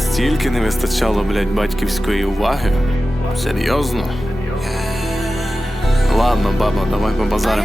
настільки не вистачало, блядь, батьківської уваги? Серйозно? Ладно, баба, давай побазарим.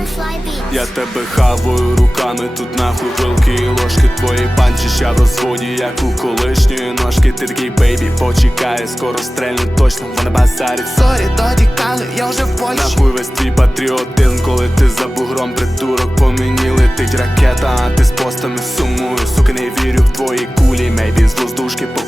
Я тебе хаваю руками, тут нахуй вилки і ложки Твої панчі ще в розводі, як у колишньої ножки Ти такий бейбі, почекай, скоро стрельну точно, вона базарить Сорі, додікали, я вже в Польщі Нахуй весь твій патріотизм, коли ти за бугром придурок по мені летить ракета, а ти з постами сумую, суки, не вірю в твої кулі, мейбі з воздушки покурям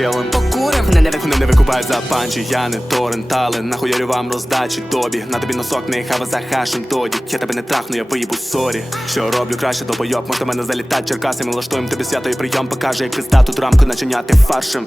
челем Покурим, Вони не, вони не викупають за панчі, я не торрент, але нахуярю вам роздачі тобі На тобі носок не хава за хашем тоді Я тебе не трахну, я поїбу сорі Що роблю краще долбойоб, може до мене залітать черкасами Влаштуєм тобі свято і прийом покаже, як пизда тут рамку начиняти фаршем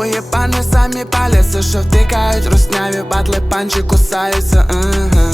Уєбани самі паляться, що втикають русняві батли, панчі кусаються. ага.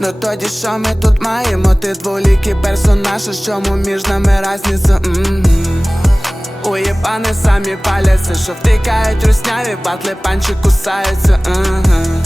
Ну тоді що ми тут маємо? Ти дволікий персонаж, а чому між нами разниця? Мгм. Уєбани самі паляться, що втикають русняві батли, панчі кусаються. ага.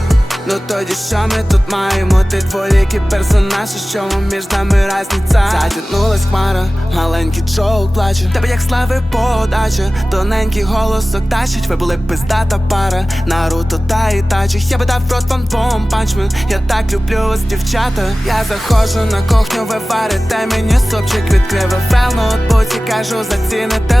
Ну тоді що ми тут маємо? Ти дволікий персонаж, а чому між нами разниця? Затягнулась хмара, маленький чоу плаче. Тебе як слави подача, тоненький голосок тащить. Ви були пиздата пара, Наруто та Ітачі. Я би дав рот вам двом панчмен. Я так люблю вас, дівчата. Я заходжу на кухню, ви варите мені супчик. Відкрив фел ноутбуці, кажу, заціните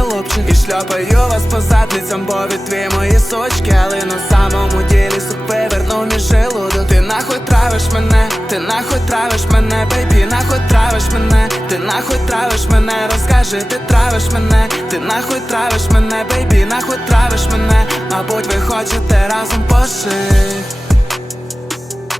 лупчик. І шльопаю вас по задницям, бо від твої мої сучки. Але на самому ділі сук вивернув мій желудок Ти нахуй травиш мене, ти нахуй травиш мене, бейбі, нахуй травиш мене, ти нахуй травиш мене, розкажи, ти травиш мене, ти нахуй травиш мене, бейбі, нахуй травиш мене, мабуть, ви хочете разом пошити.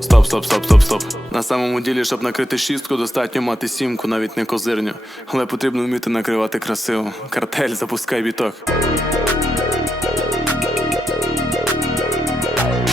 Стоп, стоп, стоп, стоп, стоп. На самому ділі, щоб накрити шістку, достатньо мати сімку, навіть не козирню. Але потрібно вміти накривати красиво. Картель, запускай біток.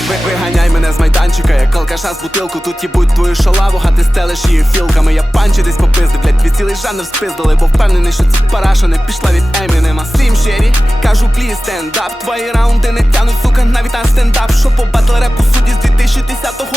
Виганяй мене з майданчика, як алкаша з бутилку Тут їбуть твою шалаву, а ти стелиш її філками. Я панчі десь попизди, блядь, твій цілий жанр спиздили Бо впевнений, що ці параша не пішла від Емінема. Слім Шері, кажу плі стендап Твої раунди не тянуть, сука, навіть на стендап. Що по батл репу судді з 2010-го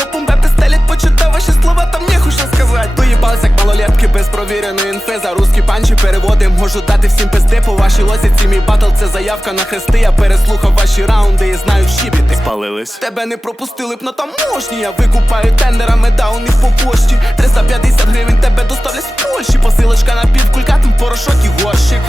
провіреної інфи За русські панчі переводим, можу дати всім пизди по вашій лосіці Мій батл це заявка на хрести. Я переслухав ваші раунди і знаю щіпіти Спалились. Тебе не пропустили б на таможні. Я викупаю тендерами даунів по пошті. 350 гривень тебе доставлять з Польщі. Посилочка на півкулька, там порошок і горщик.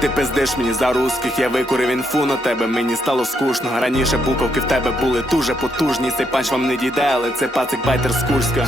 Ти пиздиш мені за русських, я викурив інфу на тебе, мені стало скучно. Раніше буковки в тебе були дуже потужні. Цей панч вам не дійде, але це пацик байтер з Курська.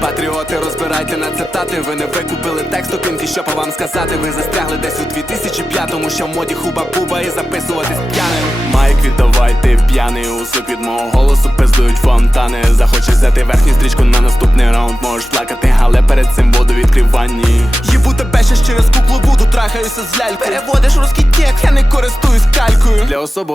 Патріоти, розбирайте на цитати. Ви не викупили тексту, пінки, що по вам сказати. Ви застрягли десь у 2005-му Що в моді хуба-буба і записуватись п'яним. Майк, віддавай, ти п'яний усик від мого голосу пиздують фонтани. Захочеш взяти верхню стрічку на наступний раунд, можеш плакати, але перед цим воду відкрив ванні. Їбу тебе ще через куклу буду, трахаюся з лялькою. Переводиш русський текст, я не користуюсь калькою. Для особо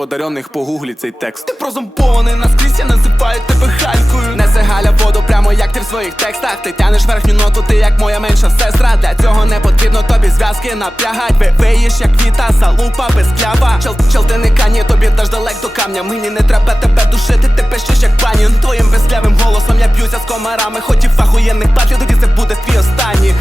одарених погуглі цей текст. Ти прозомбований наскрізь, я називаю тебе халькою. Несе Галя воду прямо як ти в своїх текстах Ти тянеш верхню ноту, ти як моя менша сестра. Для цього не потрібно тобі зв'язки напрягать. Ви виїш як віта, залупа без кляпа Чел, чел ти не кані, тобі даж далек до камня. Мені не треба тебе душити, ти пишеш як панін Твоїм веслявим голосом я б'юся з комарами. Хотів ахуєнних батлів, тоді це буде твій останній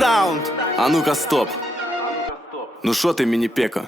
раунд. А ну-ка, стоп. Ну що ти, мені пека?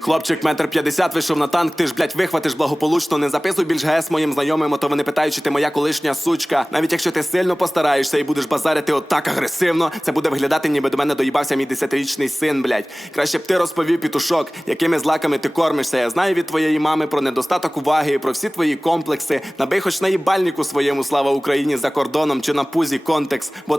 Хлопчик метр п'ятдесят вийшов на танк, ти ж блять вихватиш благополучно. Не записуй більш ГС моїм знайомим, а то вони питають, чи ти моя колишня сучка. Навіть якщо ти сильно постараєшся і будеш базарити отак агресивно, це буде виглядати, ніби до мене доїбався мій десятирічний син, блять. Краще б ти розповів пітушок, якими злаками ти кормишся. Я знаю від твоєї мами про недостаток уваги, про всі твої комплекси. Набий хоч на їбальнику своєму слава Україні за кордоном чи на пузі контекст, бо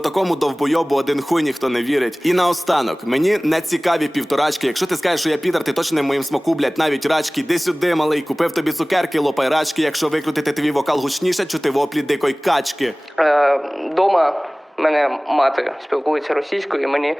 такому довбойобу один хуй ніхто не вірить. І наостанок, мені не цікаві півторачки. Якщо ти скажеш, що я підар, ти точно не моїм смаку, блять, навіть рачки. Іди сюди, малий, купив тобі цукерки, лопай рачки. Якщо викрутити твій вокал гучніше, чути воплі дикої качки. Е, Дома мене мати спілкується російською, і мені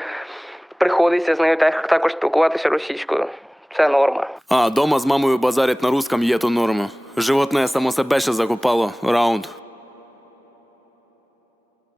приходиться з нею також спілкуватися російською. Це норма. А, дома з мамою базарять на русском є то норма. Животне само себе ще закопало. Раунд.